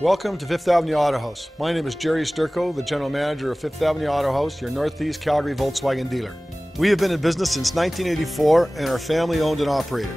Welcome to Fifth Avenue Auto Haus. My name is Jerry Sturko, the general manager of Fifth Avenue Auto Haus, your Northeast Calgary Volkswagen dealer. We have been in business since 1984 and are family owned and operated.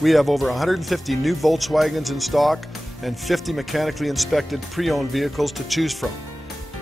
We have over 150 new Volkswagens in stock and 50 mechanically inspected pre-owned vehicles to choose from.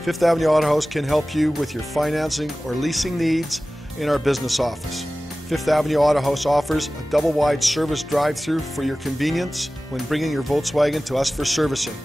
Fifth Avenue Auto Haus can help you with your financing or leasing needs in our business office. Fifth Avenue Auto Haus offers a double wide service drive through for your convenience when bringing your Volkswagen to us for servicing.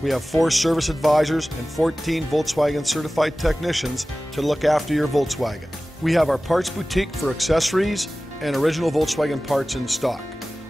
We have four service advisors and 14 Volkswagen certified technicians to look after your Volkswagen. We have our parts boutique for accessories and original Volkswagen parts in stock.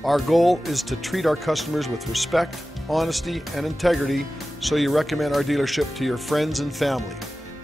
Our goal is to treat our customers with respect, honesty, and integrity so you recommend our dealership to your friends and family.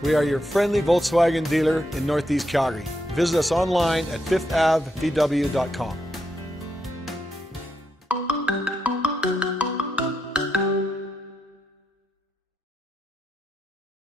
We are your friendly Volkswagen dealer in Northeast Calgary. Visit us online at fifthavvw.com.